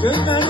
Good.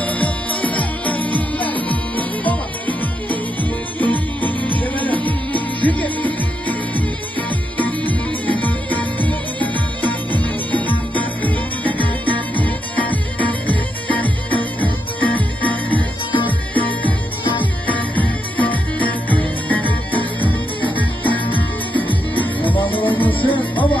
Ama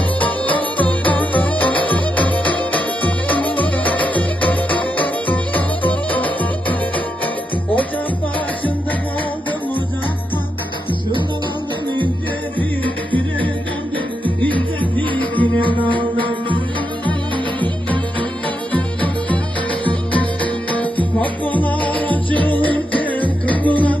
Kapılar açılırken Kapılar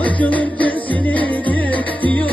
açılırken Seni geçiyor